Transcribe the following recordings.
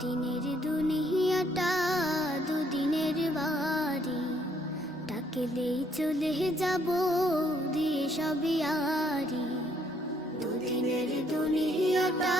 দুদিনের দুনিয়াটা, দুদিনের বাড়ি। ডাকেলেই চলে যাব দিয়ে সবই আরি। দুদিনের দুনিয়াটা,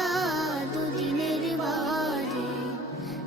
দুদিনের বাড়ি।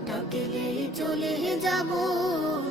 তাকে ডাকেলেই চলে যাব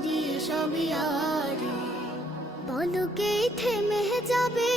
দিয়ে সবই আরি। পলকেই থেমে যাবে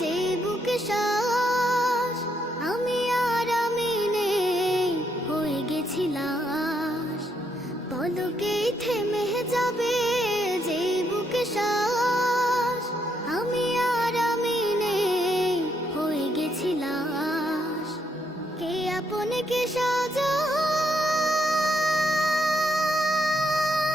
যে বুকে শ্বাস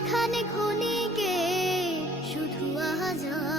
মাঝখানে ক্ষণিকে শুধু আহাজারি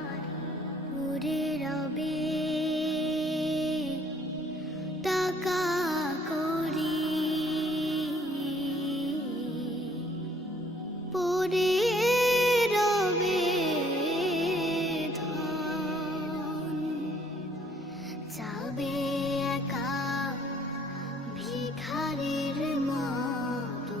ভিখারির মতো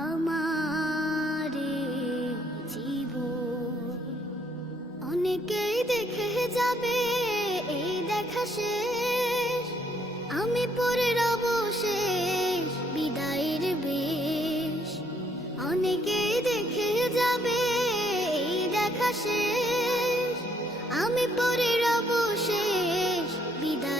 আমারে জীবন। অনেকেই দেখে যাবে এই দেখা শেষ। আমি পরে রব শেষ, বিদায়ের বেশ। অনেকেই দেখে যাবে এই দেখা শেষ।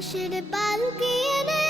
বাঁশের পালকি এনে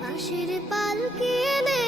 বাঁশের পালকি এনে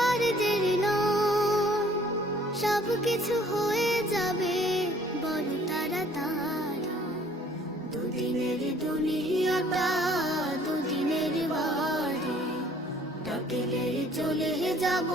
আর নয় সব কিছু হয়ে যাবে বড় তাড়াতাড়ি দুদিনের দুনিয়াটা দুদিনের বাড়ি ডাকিলে চলে যাব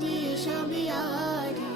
দিয়ে সবই আরি।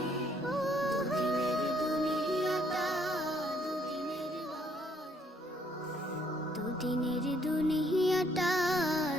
দুদিনের দুনিয়াটা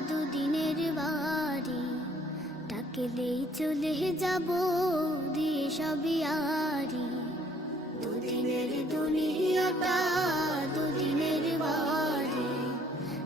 দুদিনের বাড়ি। ডাকেলেই চলে যাব দিয়ে সবই আরি। দুদিনের দুনিয়াটা দুদিনের বাড়ি।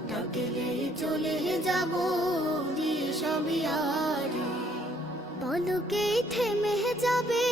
ডাকেলেই চলে যাব সবই আরি থেমে যাবে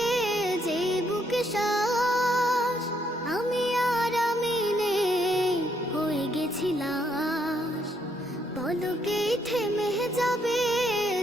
যে বুকে শ্বাস? আমি আর আমি নেই, হয়ে গেছিলাম পলকেই থেমে যাবে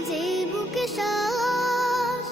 যে বুকে শ্বাস?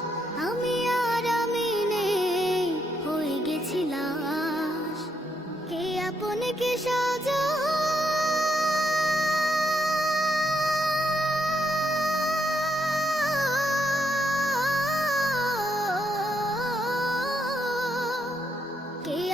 আমি আর আমি নেই, হয়ে গেছিলাম কে আপনে কে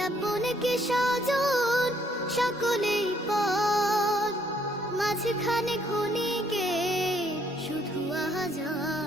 সাজা কে আপন কে সাজন সকলেই পর মাঝখানে ক্ষণিকে শুধু আহাজার